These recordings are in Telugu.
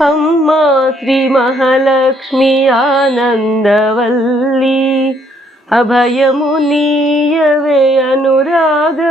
అమ్మా శ్రీ మహాలక్ష్మి ఆనందవల్లి అభయమునీయవే అనురాగవల్లి.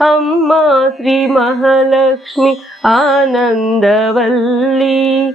అమ్మా శ్రీ మహాలక్ష్మి ఆనందవల్లి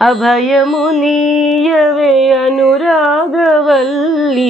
అభయమునీయవే అనురాగవల్లి.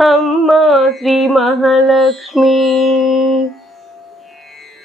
అమ్మా శ్రీ మహాలక్ష్మి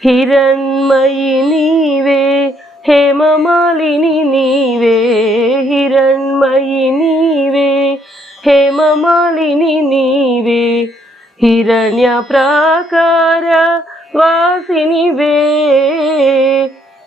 హిరణ్మయి నీవే హేమమాలిని నీవే హిరణ్మయి నీవే. హేమమాలిని నీవే హిరణ్య ప్రాకార వాసినివే.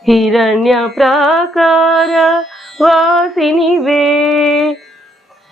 హిరణ్య ప్రాకార వాసినివే.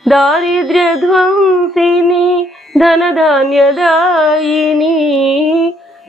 దారిద్ర్య ధ్వంసిని ధనధాన్యదాయిని.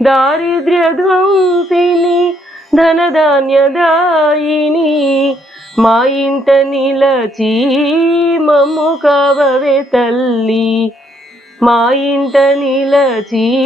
దారిద్ర్య ధ్వంసిని ధనధాన్యదాయిని మా ఇంట నిలచి మమ్ము కావవే తల్లి. మా ఇంట నిలచి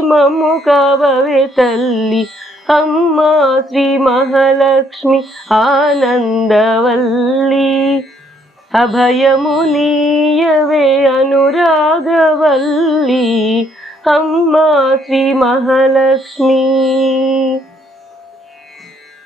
మమ్ము కావవే తల్లి. అమ్మా శ్రీ మహాలక్ష్మి ఆనందవల్లి. అభయము నీయవే అనురాగవల్లి. అమ్మా శ్రీ మహాలక్ష్మి.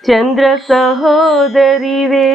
చంద్ర సహోదరివే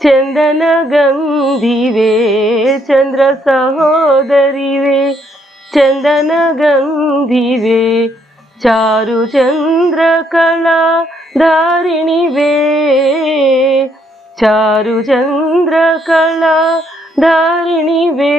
చందన గంధివే చంద్ర సహోదరివే చందన గంధివే చారు చంద్ర కళా ధారిణివే చారు చంద్ర కళా ధారిణివే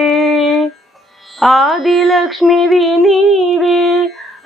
ఆదిలక్ష్మివి నీవే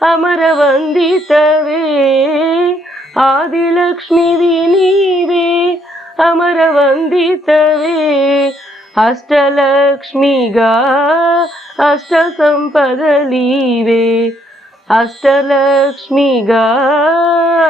అమరవందితవే ఆదిలక్ష్మివి నీవే అమరవందితవే అష్టలక్ష్మిగా అష్ట సంపదలీవే. అష్టలక్ష్మిగా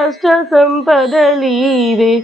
అష్ట సంపదలీవే.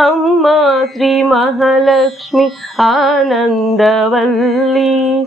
అమ్మా శ్రీ మహాలక్ష్మి ఆనందవల్లి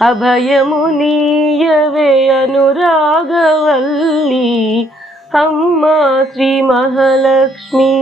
అభయము నీయవే అనురాగవల్లి. అమ్మా శ్రీ మహాలక్ష్మి